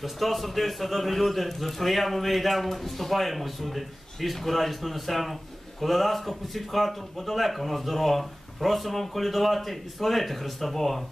Христос родився, добрі люди, з Вифлеєму ми йдемо і ступаємо сюди. Вістку радісно несемо. Коли ласка пустіть в хату, бо далека в нас дорога. Просимо вам колядувати і славити Христа Бога.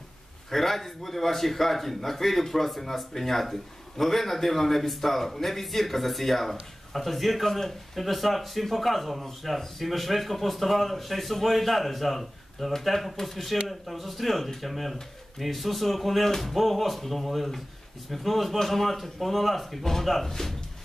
Хай радість буде в вашій хаті, на хвилю просив нас прийняти. Новина дивна в небі стала, у небі зірка засіяла. А та зірка в небесах всім показувала нам шлях. Всі ми швидко повставали, ще й з собою дари взяли. До вертепу поспішили, там зустріли дитя миле. Ми Ісусу виконились, Богу Господу молились. І сміхнулась Божа мати, повна ласки, благодати.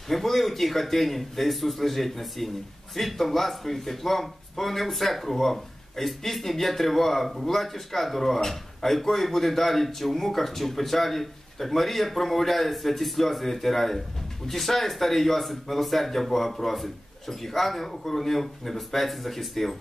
Ми були у тій хатині, де Ісус лежить на сіні. Світлом, ласкою, теплом, сповнив усе кругом. А із пісні б'є тривога, бо була тяжка дорога. А якою буде далі, чи в муках, чи в печалі, так Марія промовляє, святі сльози витирає. Утішає старий Йосип, милосердя Бога просить, щоб їх ангел охоронив, в небезпеці захистив.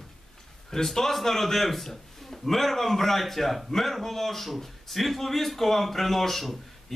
Христос народився. Мир вам, браття, мир голошу, світлу вістку вам приношу.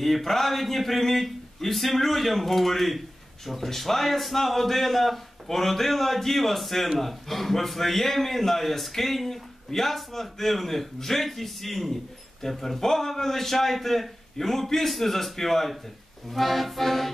І праведні прийміть, і всім людям говоріть, що прийшла ясна година, породила діва сина, в Вифлеємі на яскині, в яслах дивних, в житті сіні. Тепер Бога величайте, йому пісню заспівайте.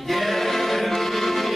Діва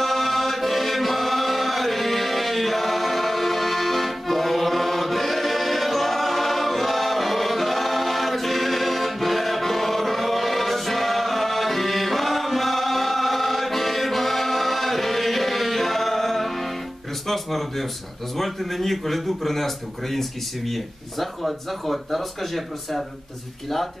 народився. Дозвольте мені коляду принести українській сім'ї. Заходь, заходь, та розкажи про себе, та звідки ляти.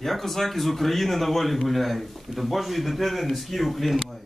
Я козак із України на волі гуляю, і до Божої дитини низький уклін маю.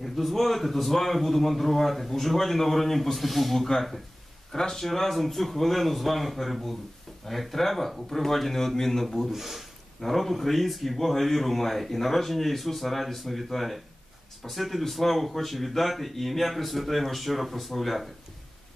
Як дозволите, то з вами буду мандрувати, бо вже годі на воронім по степу блукати. Краще разом цю хвилину з вами перебуду. А як треба, у пригоді неодмінно буду. Народ український Бога віру має, і народження Ісуса радісно вітає. Спасителю славу хоче віддати і ім'я Пресвяте Його щиро прославляти.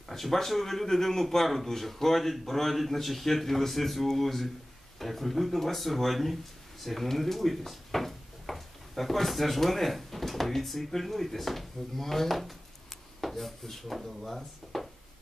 А чи бачили ви люди дивну пару дуже? Ходять, бродять, наче хитрі лисиці у лузі. Як прийдуть до вас сьогодні, сильно не дивуйтесь. Так ось це ж вони. Дивіться і пильнуйтеся. Good. Я прийшов до вас.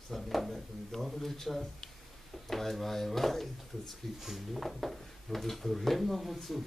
Саме який добрий час. Вай, вай, вай. Тут скільки людей. Буде торги много цуд.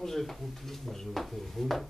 Може куплю, може торгую.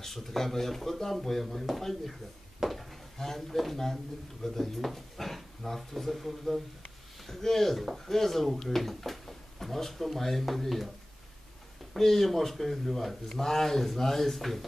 А що треба, я продам, бо я маю файний хліб. Гендель, мендель, продаю. Нафту за кордон. Хриза, хриза в Україні. Мошко має мільйон. Вміє мошко відбивати. Знає, знає з ким.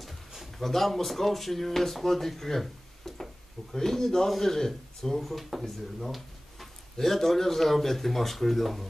Продав Московщині весь сході Крим. В Україні добре жити. Цукор і зерно. Я доляр заробити мошкою давно.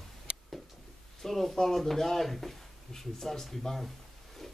Вчора впала до ляги у швейцарський банк.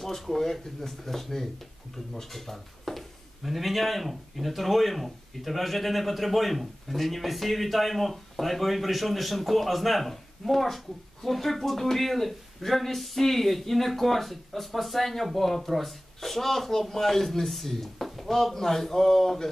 Мошко як не страшний. Купить мошко танк. Ми не міняємо і не торгуємо, і тебе жити не потребуємо. Ми нині Месію вітаємо, дай бо він прийшов не з шинку, а з неба. Мошку, хлопи подуріли, вже не сіють і не косять, а спасення Бога просять. Що хлоп має з несії? Хлоп най оре,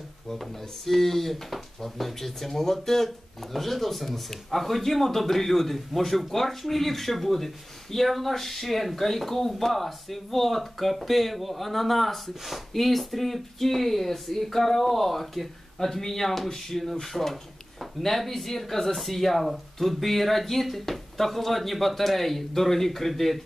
сіє, хлоп вчиться молотити і дожито все носить. А ходімо, добрі люди, може в корчмі ліпше буде. Є в нас шинка, і ковбаси, водка, пиво, ананаси, і стріптіз, і караоке. От мене мужчина в шокі. В небі зірка засіяла, тут би і радіти, та холодні батареї, дорогі кредити.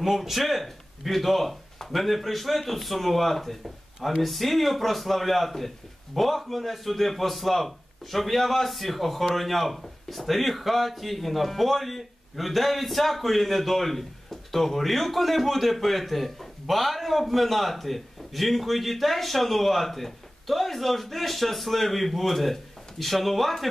Мовчи, бідо, ми не прийшли тут сумувати, а Месію прославляти. Бог мене сюди послав, щоб я вас всіх охороняв. В старій хаті і на полі, людей від всякої недолі. Хто горілку не буде пити, бари обминати, жінку і дітей шанувати, той завжди щасливий буде. І шанувати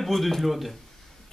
будуть люди.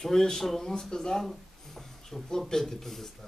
Чуєш, що воно сказало? Що хлоп пити перестав.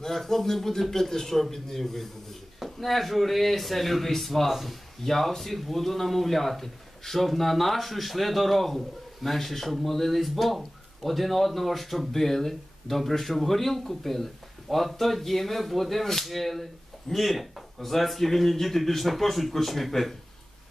Ну, як хлоп не буде пити, що бідний вийде життя. Не журися, любий свату, я всіх буду намовляти, щоб на нашу йшли дорогу, менше щоб молились Богу, один одного щоб били, добре, щоб горілку пили. От тоді ми будемо жили. Ні, козацькі вільні діти більш не хочуть корчмі пити.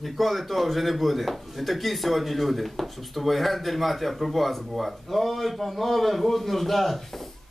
Ніколи того вже не буде. Не такі сьогодні люди, щоб з тобою гендель мати, а про Бога забувати. Ой, панове, гудно ждати.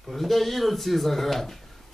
Прийде Ірод всіх заграти.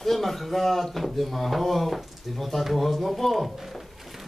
Демократів, демагогів, і бо так угодно Богу.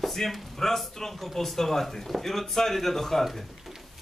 Всім враз струнко повставати. І род цар іде до хати.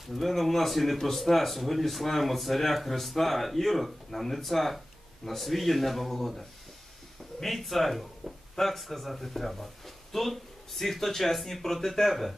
Вина в нас є непроста. Сьогодні славимо царя Христа, а Ірод нам не цар. На свій є небо володар. Мій царю, так сказати треба. Тут всі, хто чесні проти тебе.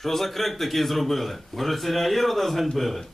Що за крик такий зробили? Може царя Ірода зганьбили?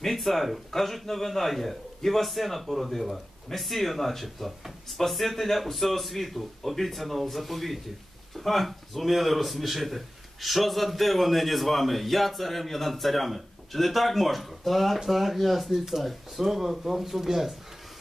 Мій царю, кажуть, новина є. Діва сина породила, Месію начебто, Спасителя усього світу, обіцяного в заповіті. Ха, зуміли розсмішити. Що за диво нині з вами? Я царем, я над царями. Чи не так, Мошко? Так, так, ясний цар. Суго, концу без.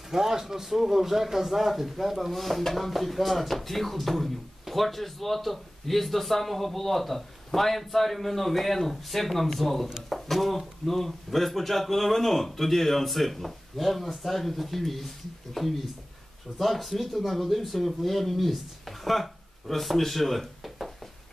Страшно суго вже казати, треба мабуть нам тікати. Тихо, дурню. Хочеш злото? Лізь до самого болота. Маєм царю ми новину, сип нам золота. Ну, ну. Ви спочатку новину, тоді я вам сипну. Є в нас царю такі вісті, такі вісті, що так світу народився в Вифлеємі місці. Ха, розсмішили.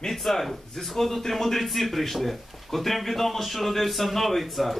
Мій царю, зі сходу три мудреці прийшли, котрим відомо, що родився новий цар,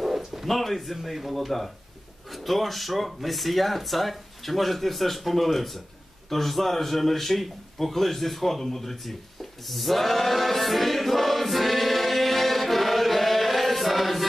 новий земний володар. Хто, що, месія, цар? Чи може ти все ж помилився? Тож зараз же мерщій, поклич зі сходу мудреців. Ми царі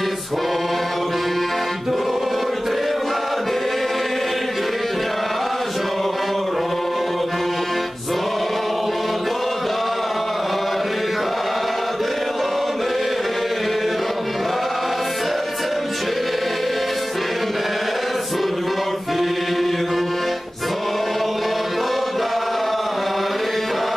зі сходу,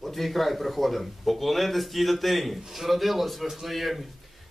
у твій край приходимо. Поклонитись тій дитині. що родилось в Вифлеємі.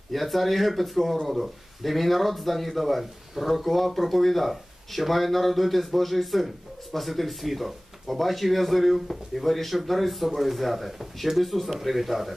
Я цар єгипетського роду, де мій народ з давніх давен пророкував, проповідав, що має народитись Божий син, Спаситель світу. Побачив я зорю і вирішив дари з собою взяти, щоб Ісуса привітати.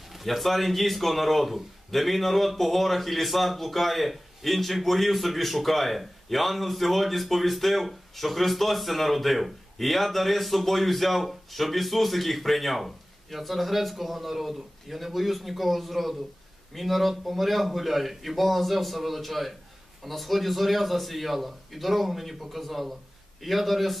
Я цар індійського народу, де мій народ по горах і лісах блукає, інших богів собі шукає. І ангел сьогодні сповістив, що Христос це народив. І я дари з собою взяв, щоб Ісусик їх прийняв. Я цар грецького народу, я не боюсь нікого зроду. Мій народ по морях гуляє, і Бога Зевса величає. А на сході зоря засіяла, і дорогу мені показала. І я дари з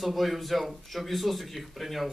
собою взяв, щоб Ісусик їх прийняв.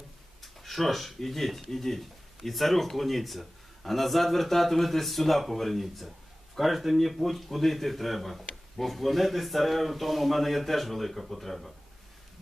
Що ж, ідіть, ідіть, і царю вклоніться, а назад вертатиметесь сюди поверніться. Вкажете мені путь, куди йти треба, бо вклонитись цареві в тому в мене є теж велика потреба.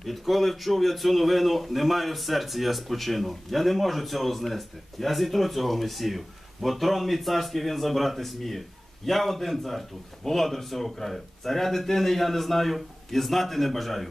Відколи вчув я цю новину, не маю в серці я спочину. Я не можу цього знести. Я зітру цього месію, бо трон мій царський він забрати сміє. Я один цар тут, володар всього краю. Царя дитини я не знаю і знати не бажаю.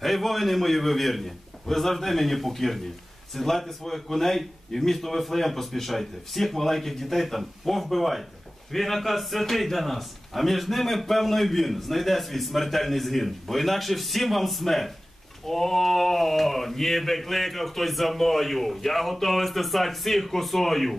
Гей, воїни мої ви вірні, ви завжди мені покірні. Сідлайте своїх коней і в місто Вифлеєм поспішайте. Всіх маленьких дітей там повбивайте. Твій наказ святий для нас. А між ними, певно, й він знайде свій смертельний згін, бо інакше всім вам смерть. О, ніби кликав хтось за мною. Я готовий стисати всіх косою.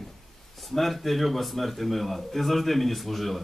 Смерть ти, люба, смерть ти мила. Ти завжди мені служила.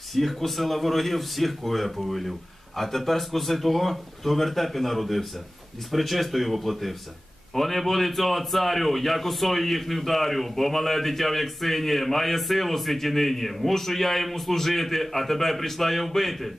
Всіх кусила ворогів, всіх, кого я повелів. А тепер скуси того, хто в вертепі народився, і з причистою воплотився. Вони будуть цього царю, я косою їх не вдарю, бо мале дитя в як сині має силу світі нині. Мушу я йому служити, а тебе прийшла я вбити.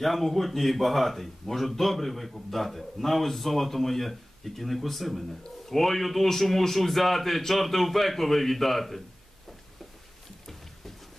Я могутній і багатий, можу добрий викуп дати. На ось золото моє, тільки не куси мене. Твою душу мушу взяти, чорти в пекло ви віддати.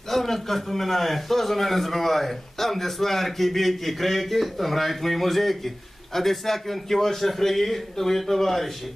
Давненько споминає, хто за мене забиває? Там, де сварки, бійки, крики, там грають мої музики. А де всякі он ті шахраї, то мої товариші.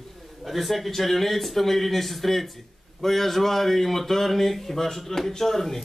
А де всякі чарівниці, то мої рідні сестриці. Бо я жвавий і моторний, хіба що трохи чорний.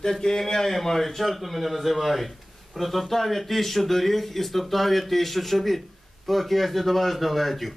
Таке ім'я я маю, чортом мене називають. Протоптав я тисячу доріг і стоптав я тисячу чобіт, поки я до вас долетів.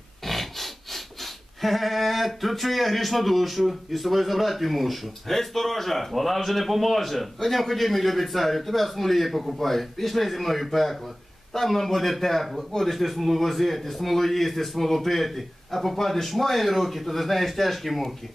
Хе-хе, тут чую я грішну душу і з собою забрати мушу. Гей, сторожа! Вона вже не поможе. Ходім, ходім, мій любий царю, тебе в покупає. Пішли зі мною в пекло. Там нам буде тепло, будеш ти смолу возити, смолу їсти, смолу пити. А попадеш в мої руки, то зазнаєш тяжкі муки.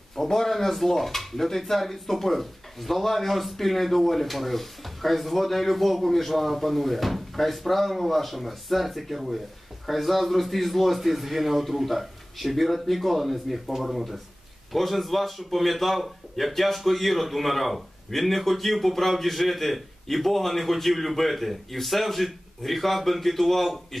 Оборене зло, лютий цар відступив, здолав його спільної доволі порив. Хай згода і любов поміж вами панує, хай справами вашими серце керує, хай заздрості й злості згине отрута, щоб Ірод ніколи не зміг повернутися. Кожен з вас, що пам'ятав, як тяжко Ірод умирав. Він не хотів по правді жити, і Бога не хотів любити. І все в жит- в гріхах бенкетував, і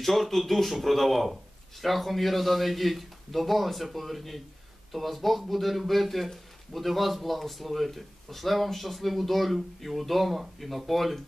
чорту душу продавав. Шляхом Ірода не йдіть, до Бога ся поверніть. То вас Бог буде любити, буде вас благословити. Пошле вам щасливу долю і удома, і на полі.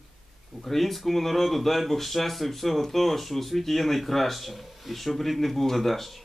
Українському народу дай Бог щастя і всього того, що у світі є найкраще, і щоб рід не був ледащий.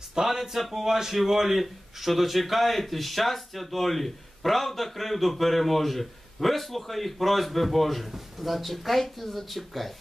Станеться по вашій волі, що дочекаєте щастя долі, правда кривду переможе. Вислухай їх просьби Боже. Зачекайте, зачекайте.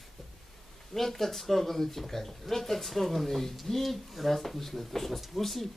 Ви так скоро не тікайте. Ви так скоро не йдіть, раз пішли, то щось просіть.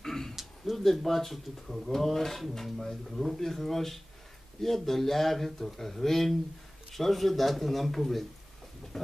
Люди бачу тут хороші, вони мають грубі гроші. Є доляри, трохи гривні. Що ж дати нам повинні?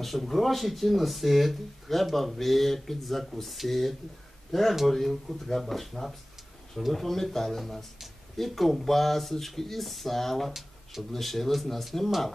А щоб гроші ті носити, треба випити, закусити, треба горілку, треба шнапс, щоб ви пам'ятали нас. І ковбасочки, і сала, щоб лишилось нас немало.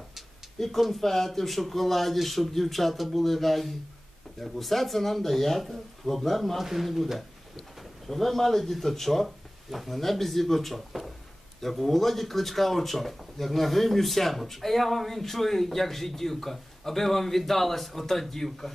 І конфети в шоколаді, щоб дівчата були раді. Як усе це нам даєте, проблем мати не буде. Щоб ви мали діточок, як на небі зірочок, як у Володі кличка очок, як на гривню сямочок. А я вам вінчую, як жидівка, аби вам віддалась ота дівка.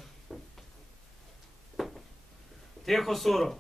Тихо, Суро,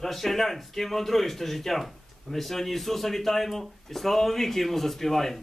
краще глянь, з ким мандруєш ти життям. А ми сьогодні Ісуса вітаємо і слава віки йому заспіваємо.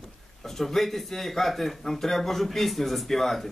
А щоб вийти з цієї хати, нам треба Божу пісню заспівати.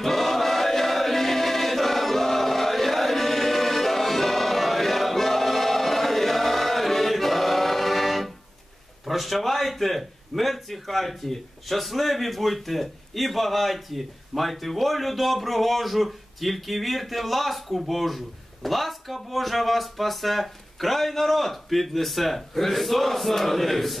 Прощавайте, мир цій хаті, щасливі будьте і багаті, майте волю добру Гожу, тільки вірте в ласку Божу. Ласка Божа вас спасе, край народ піднесе. Христос народився.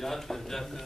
Дякую, дякую.